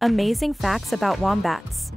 Amazing facts about wombats.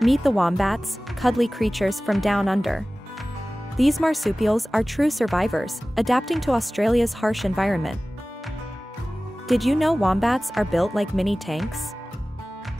Meet the wombats, cuddly creatures from down under. These marsupials are true survivors, adapting to Australia's harsh environment. Did you know wombats are built like mini tanks?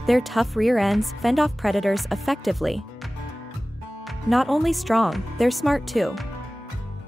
Their tough rear ends fend off predators effectively. Not only strong, they're smart too.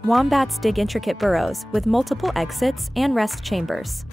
Wombats dig intricate burrows with multiple exits and rest chambers.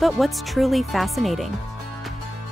But what's truly fascinating?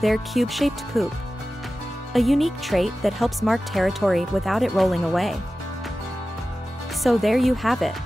Their cube-shaped poop. A unique trait that helps mark territory without it rolling away. So there you have it.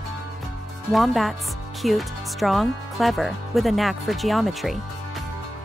Wombats, cute, strong, clever, with a knack for geometry.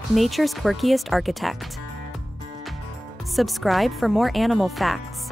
Nature's quirkiest architect. Subscribe for more animal facts.